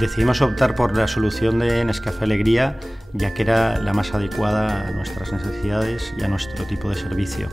Decidimos optar por la solución de Nescafé Alegría, ya que era la más adecuada a nuestras necesidades y a nuestro tipo de servicio.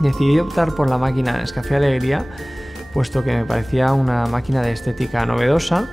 Decidí optar por la máquina Nescafé Alegría puesto que me parecía una máquina de estética novedosa,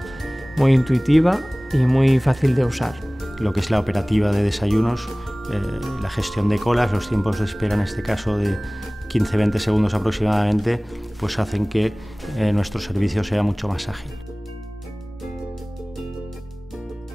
muy intuitiva y muy fácil de usar. Lo que es la operativa de desayunos, eh, la gestión de colas, los tiempos de espera en este caso de 15-20 segundos aproximadamente, pues hacen que eh, nuestro servicio sea mucho más ágil.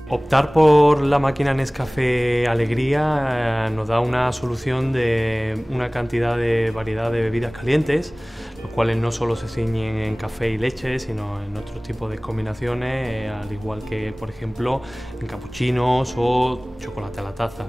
Optar por la máquina Nescafé Alegría eh, nos da una solución de una cantidad de variedad de bebidas calientes, los cuales no solo se ciñen en café y leche, sino en otros tipos de combinaciones, eh, al igual que por ejemplo en capuchinos o chocolate a la taza.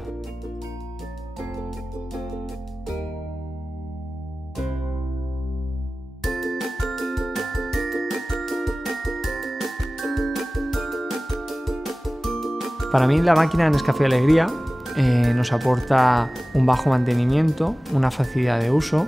Para mí la máquina Nescafé Alegría eh, nos aporta un bajo mantenimiento, una facilidad de uso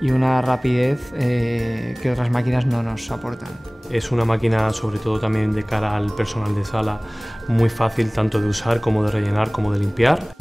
y una rapidez eh, que otras máquinas no nos aportan. Es una máquina sobre todo también de cara al personal de sala muy fácil tanto de usar como de rellenar como de limpiar.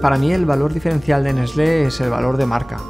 Para mí el valor diferencial de Nestlé es el valor de marca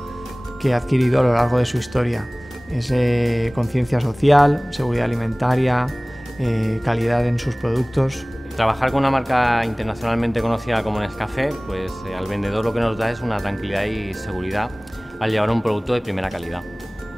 que ha adquirido a lo largo de su historia es eh, conciencia social, seguridad alimentaria, eh, calidad en sus productos. Trabajar con una marca internacionalmente conocida como Nescafé, pues eh, al vendedor lo que nos da es una tranquilidad y seguridad al llevar un producto de primera calidad.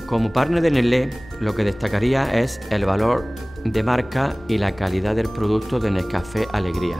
Como partner de Nestlé, lo que destacaría es el valor de marca y la calidad del producto de Nescafé Alegría.